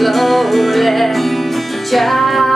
slowly. Just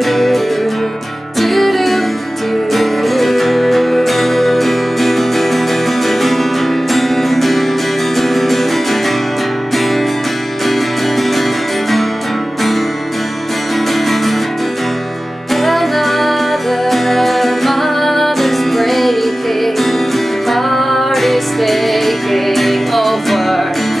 taking over.